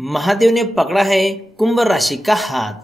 महादेव ने पकड़ा है कुंभ राशि का हाथ।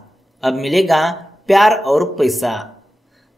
अब मिलेगा प्यार और पैसा।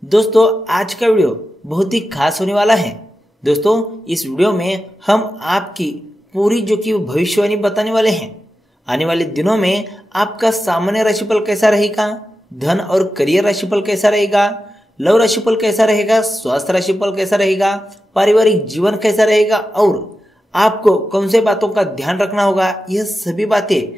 दोस्तों, आज का वीडियो बहुत ही खास होने वाला है। दोस्तों, इस वीडियो में हम आपकी पूरी जो कि भविष्यवाणी बताने वाले हैं। आने वाले दिनों में आपका सामान्य राशिफल कैसा रहेगा? धन और करियर राशिफल कैसा रहेगा? लव राशिफल कैसा रहेगा? स्वास्थ्य राशिफल कैसा रहेगा? पारिवारिक जीवन कैसा रहेगा? और आपको कौन से बातों का ध्यान रखना होगा? यह सभी बातें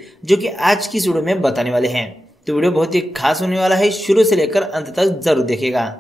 जो कि आज की वीडियो में बताने वाले हैं। तो वीडियो बहुत ही खास होने वाला है, शुरू से लेकर अंत तक ज़रूर देखेगा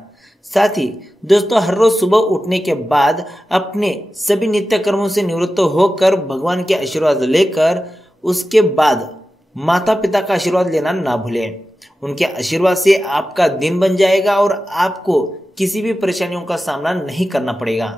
साथ ही, दोस्तों, हर रोज सुबह उठने के बाद अपने सभी नित्य कर्मों से निवृत्त होकर भगवान के आशीर्वाद लेकर, उसके बाद माता पिता का आशीर्वाद लेना ना भूलें। उनके आशीर्वाद से आपका दिन बन जाएगा और आपको किसी भी परेशानियों का सामना नहीं करना पड़ेगा।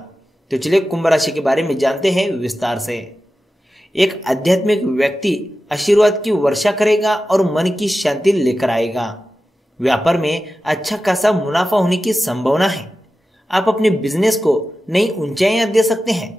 तो चलिए कुंभ राशि के बारे में जानते हैं विस्तार से। एक आध्यात्मिक व्यक्ति आशीर्वाद की वर्षा करेगा और मन की शांति लेकर आएगा। व्यापार में अच्छा खासा मुनाफा होने की संभावना है। आप अपने बिज़नेस को नई ऊंचाइयाँ दे सकते हैं।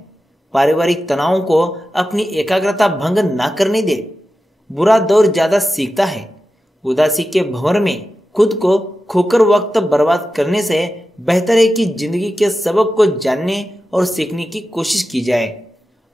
पारिवारिक तनावों को अपनी एकाग्रता भंग ना करने दे। बुरा दौर ज़्यादा सीखता है। उदासी के भंवर में खुद को खोकर वक्त बर्बाद करने से बेहतर है कि ज़िंदगी के सबक को जानने और सीखने की कोशिश की जाए।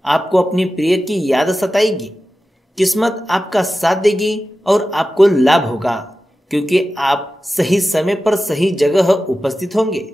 आपको अपनी प्रिय की याद सताएगी। किस्मत आपका साथ देगी और आपको लाभ होगा, क्योंकि आप सही समय पर सही जगह उपस्थित होंगे।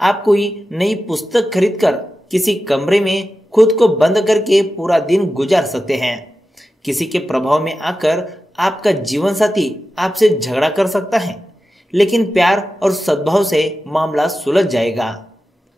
आप कोई नई पुस्तक खरीदकर किसी कमरे में खुद को बंद करके पूरा दिन गुजार सकते हैं। किसी के प्रभाव में आकर आपका जीवन साथी आपसे झगड़ा कर सकता है, लेकिन प्यार और सद्भाव से मामला सुलझ जाएगा।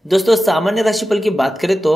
दोस्तों, सामान्य राशिफल की बात करें तो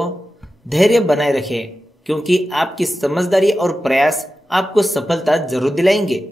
धैर्य बनाए रखें, क्योंकि आपकी समझदारी और प्रयास आपको सफलता ज़रूर दिलाएँगे।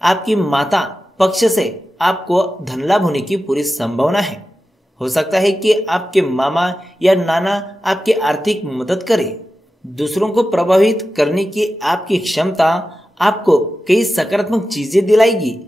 आपकी माता पक्ष से आपको धन लाभ होने की पूरी संभावना है। हो सकता है कि आपके मामा या नाना आपकी आर्थिक मदद करें। दूसरों को प्रभावित करने की आपकी क्षमता आपको कई सकारात्मक चीज़ें दिलाएगी।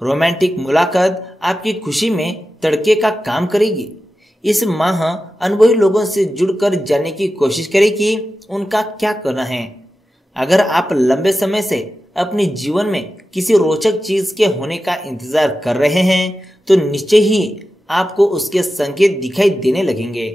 रोमांटिक मुलाकात आपकी खुशी में तड़के का काम करेगी। इस माह अनुभवी लोगों से जुड़कर जानने की कोशिश करें कि उनका क्या करना है। अगर आप लंबे समय से अपने जीवन में किसी रोचक चीज़ के होने का इंतज़ार कर रहे हैं तो निश्चय ही आपको उसके संकेत दिखाई देने लगेंगे।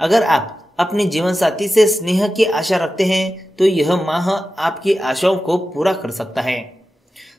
अगर आप अपने जीवन साथी से स्नेह की आशा रखते हैं तो यह माह आपकी आशाओं को पूरा कर सकता है।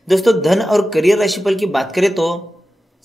दोस्तों, धन और करियर राशिफल की बात करें तो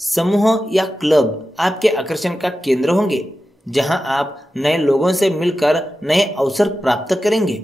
समूह या क्लब आपके आकर्षण का केंद्र होंगे, जहाँ आप नए लोगों से मिलकर नए अवसर प्राप्त करेंगे।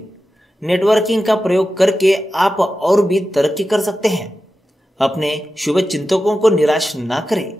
नेटवर्किंग का प्रयोग करके आप और भी तरक्की कर सकते हैं। अपने शुभ चिंतकों को निराश ना करें।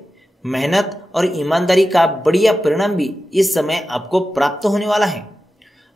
मेहनत और ईमानदारी का बढ़िया परिणाम भी इस समय आपको प्राप्त होने वाला है।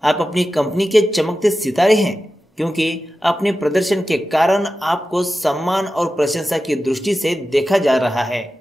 आप अपनी कंपनी के चमकते सितारे हैं, क्योंकि अपने प्रदर्शन के कारण आपको सम्मान और प्रशंसा की दृष्टि से देखा जा रहा है।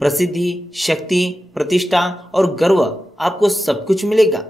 प्रसिद्धि, शक्ति, प्रतिष्ठा और गर्व आपको सब कुछ मिलेगा।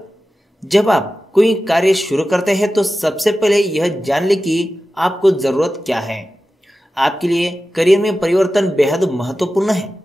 जब आप कोई कार्य शुरू करते हैं तो सबसे पहले यह जान ले कि आपको ज़रूरत क्या है। आपके लिए करियर में परिवर्तन बेहद महत्वपूर्ण है।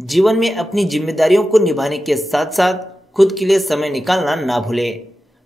जीवन में अपनी जिम्मेदारियों को निभाने के साथ साथ खुद के लिए समय निकालना ना भूले।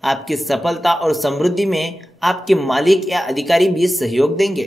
आपकी सफलता और समृद्धि में आपके मालिक या अधिकारी भी सहयोग देंगे।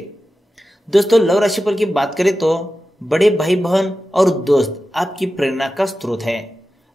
दोस्तों, लव राशिफल की बात करें तो बड़े भाई बहन और दोस्त आपकी प्रेरणा का स्रोत है।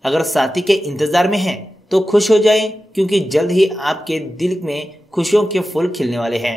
अगर साथी के इंतज़ार में हैं तो खुश हो जाएँ, क्योंकि जल्द ही आपके दिल में खुशियों के फूल खिलने वाले हैं।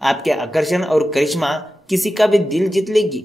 आपके आकर्षण और करिश्मा किसी का भी दिल जीत लेगी।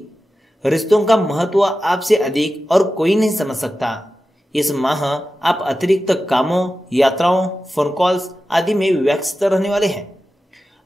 रिश्तों का महत्व आपसे अधिक और कोई नहीं समझ सकता। इस माह आप अतिरिक्त कामों, यात्राओं फ़ोन कॉल्स आदि में व्यस्त रहने वाले हैं।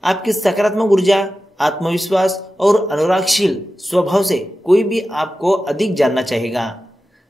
आपकी सकारात्मक ऊर्जा आत्मविश्वास और अनुरागशील स्वभाव से कोई भी आपको अधिक जानना चाहेगा।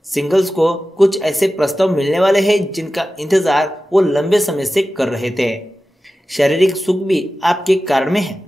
सिंगल्स को कुछ ऐसे प्रस्ताव मिलने वाले हैं जिनका इंतज़ार वो लंबे समय से कर रहे थे। शारीरिक सुख भी आपके कारण में है।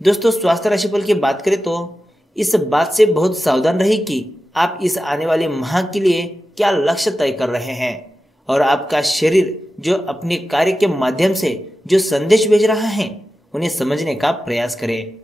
दोस्तों, स्वास्थ्य राशिफल की बात करें तो इस बात से बहुत सावधान रहे कि आप इस आने वाले माह के लिए क्या लक्ष्य तय कर रहे हैं और आपका शरीर जो अपने कार्य के माध्यम से जो संदेश भेज रहा है उन्हें समझने का प्रयास करें।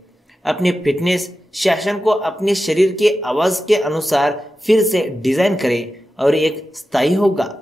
अपने फिटनेस शासन को अपने शरीर के आवाज़ के अनुसार फिर से डिज़ाइन करें और एक स्थायी होगा।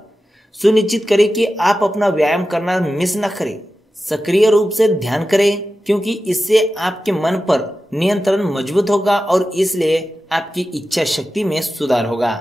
सुनिश्चित करें कि आप अपना व्यायाम करना मिस न करें। सक्रिय रूप से ध्यान करें, क्योंकि इससे आपके मन पर नियंत्रण मज़बूत होगा और इसलिए आपकी इच्छा शक्ति में सुधार होगा।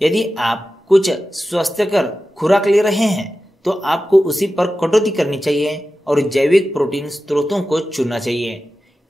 यदि आप कुछ स्वास्थ्यकर खुराक ले रहे हैं तो आपको उसी पर कटौती करनी चाहिए। और जैविक प्रोटीन स्रोतों को चुनना चाहिए,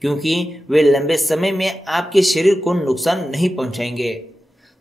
क्योंकि वे लंबे समय में आपके शरीर को नुकसान नहीं पहुंचाएँगे।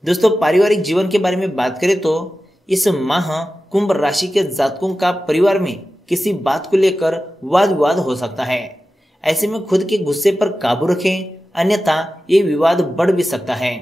दोस्तों, पारिवारिक जीवन के बारे में बात करें तो इस माह कुंभ राशि के जातकों का परिवार में किसी बात को लेकर वाद विवाद हो सकता है। ऐसे में खुद के गुस्से पर काबू रखें, अन्यथा ये विवाद बढ़ भी सकता है।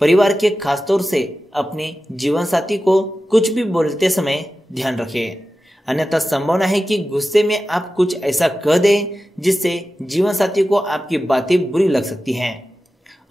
परिवार के खासतौर से अपने जीवन साथी को कुछ भी बोलते समय ध्यान रखें। अन्यथा संभावना है कि गुस्से में आप कुछ ऐसा कह दें, जिससे जीवन साथी को आपकी बातें बुरी लग सकती हैं।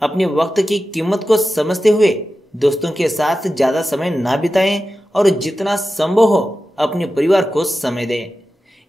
अपने वक्त की कीमत को समझते हुए दोस्तों के साथ ज़्यादा समय ना बिताएँ और जितना संभव हो अपने परिवार को समय दें।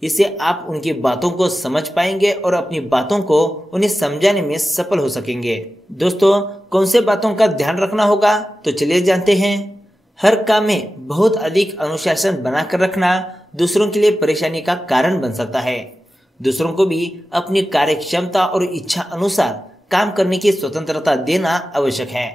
इससे आप उनकी बातों को समझ पाएँगे और अपनी बातों को उन्हें समझाने में सफल हो सकेंगे। दोस्तों, कौन से बातों का ध्यान रखना होगा? तो चलिए जानते हैं। हर काम में बहुत अधिक अनुशासन बनाकर रखना दूसरों के लिए परेशानी का कारण बन सकता है। दूसरों को भी अपनी कार्य क्षमता और इच्छा अनुसार काम करने की स्वतंत्रता देना आवश्यक है।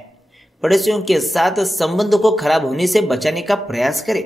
पड़ोसियों के साथ संबंध को खराब होने से बचाने का प्रयास करें।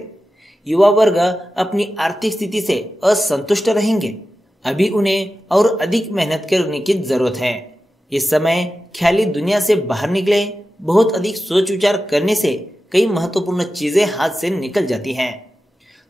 युवा वर्ग अपनी आर्थिक स्थिति से असंतुष्ट रहेंगे। अभी उन्हें और अधिक मेहनत करने की ज़रूरत है। इस समय ख्याली दुनिया से बाहर निकले, बहुत अधिक सोच विचार करने से कई महत्वपूर्ण चीज़ें हाथ से निकल जाती हैं।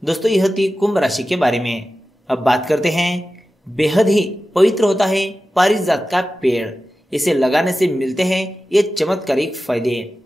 दोस्तों, यह थी कुंभ राशि के बारे में। अब बात करते हैं, बेहद ही पवित्र होता है पारिजात का पेड़। इसे लगाने से मिलते हैं ये चमत्कारिक फ़ायदे।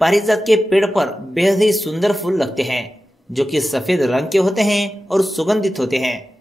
पारिजात के पेड़ पर बेहद ही सुंदर फूल लगते हैं, जो कि सफ़ेद रंग के होते हैं और सुगंधित होते हैं।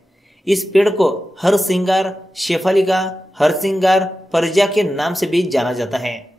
इस पेड़ को हर सिंगार शेफालिका, हर सिंगार परजा के नाम से भी जाना जाता है।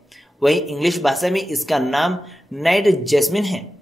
वही इंग्लिश भाषा में इसका नाम नाइट जैस्मिन है।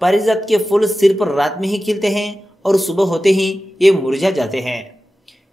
पारिजात के फूल सिर पर रात में ही खिलते हैं और सुबह होते ही ये मुरझा जाते हैं।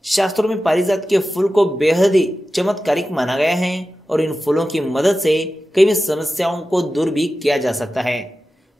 शास्त्रों में पारिजात के फूल को बेहद ही चमत्कारिक माना गया है और इन फूलों की मदद से कई समस्याओं को दूर भी किया जा सकता है।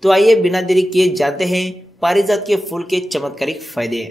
तो आइए बिना देरी किए जाते हैं पारिजात के फूल के चमत्कारिक फ़ायदे।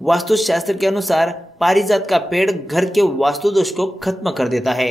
वास्तु शास्त्र के अनुसार पारिजात का पेड़ घर के वास्तु दोष को खत्म कर देता है।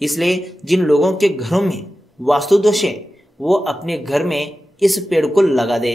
इसलिए जिन लोगों के घरों में वास्तु दोष है, वो अपने घर में इस पेड़ को लगा दे।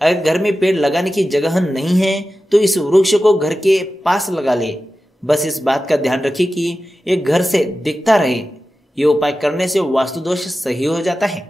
अगर घर में पेड़ लगाने की जगह नहीं है तो इस वृक्ष को घर के पास लगा ले। बस इस बात का ध्यान रखिए कि ये घर से दिखता रहे। ये उपाय करने से वास्तु दोष सही हो जाता है।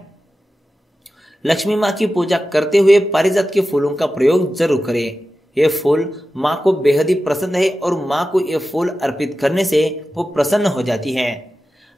लक्ष्मी माँ की पूजा करते हुए पारिजात के फूलों का प्रयोग ज़रूर करें। ये फूल माँ को बेहद ही प्रसन्न है और माँ को ये फूल अर्पित करने से वो प्रसन्न हो जाती है।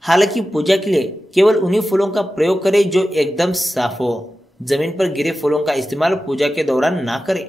हालाँकि पूजा के लिए केवल उन्हीं फूलों का प्रयोग करें जो एकदम साफ़ हो। ज़मीन पर गिरे फूलों का इस्तेमाल पूजा के दौरान ना करें।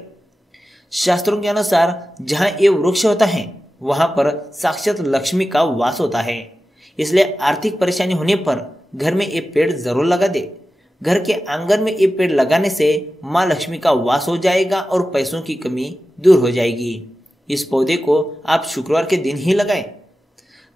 शास्त्रों के अनुसार, जहाँ ये वृक्ष होता है, वहाँ पर साक्षात लक्ष्मी का वास होता है। इसलिए आर्थिक परेशानी होने पर घर में ये पेड़ ज़रूर लगा दे। घर के आँगन में ये पेड़ लगाने से माँ लक्ष्मी का वास हो जाएगा और पैसों की कमी दूर हो जाएगी। इस पौधे को आप शुक्रवार के दिन ही लगाएँ।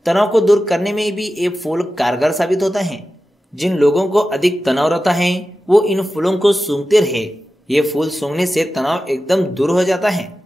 तनाव को दूर करने में भी ये फूल कारगर साबित होता है। जिन लोगों को अधिक तनाव रहता है, वो इन फूलों को सूंघते रहे। ये फूल सूंघने से तनाव एकदम दूर हो जाता है।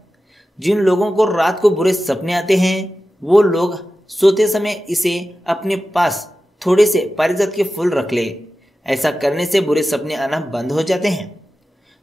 जिन लोगों को रात को बुरे सपने आते हैं, वो लोग सोते समय इसे अपने पास थोड़े से पारिजात के फूल रख ले। ऐसा करने से बुरे सपने आना बंद हो जाते हैं।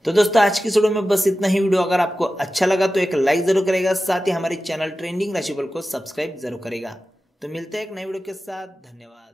तो दोस्तों, आज की वीडियो में बस इतना ही वीडियो। अगर आपको अच्छा लगा तो एक लाइक ज़रूर करेगा, साथ ही हमारे चैनल ट्रेंडिंग राशिफल को सब्सक्राइब ज़रूर करेगा। तो मिलते हैं एक नए वीडियो के साथ। धन्यवाद।